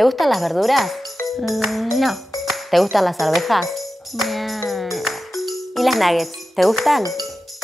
¿Te gustan las verduras? Mm, no. ¿Te gustan las arvejas? No. ¿Y las nuggets? ¿Te gustan?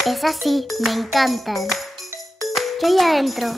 Esas sí, me encantan. Yo ahí adentro.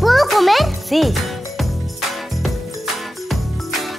¿Puedo comer? Sí.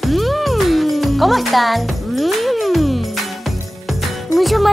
Mmm. ¿Cómo están? Mmm.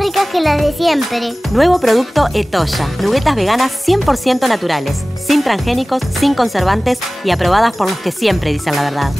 Ricas que las de siempre. Nuevo producto Etoya. Nuguetas veganas 100% naturales, sin transgénicos, sin conservantes y aprobadas por los que siempre dicen la verdad.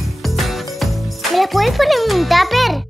¿Me las podés poner en un tupper?